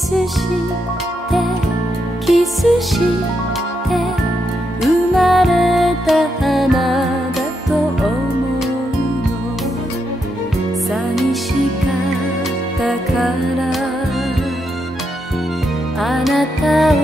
スしてキスして生まれた花だと思うの寂しかったからあなたを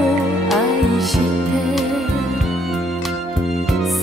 愛して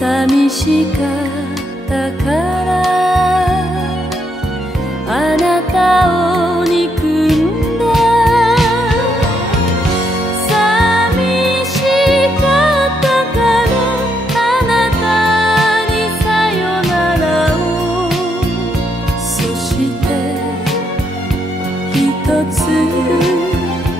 寂しかったからあなたを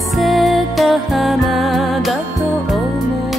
せた花だと思う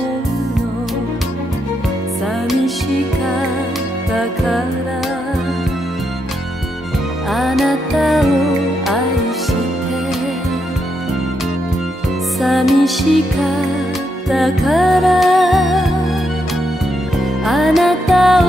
の寂しかったから。あなたを愛して寂しかったから。あなたを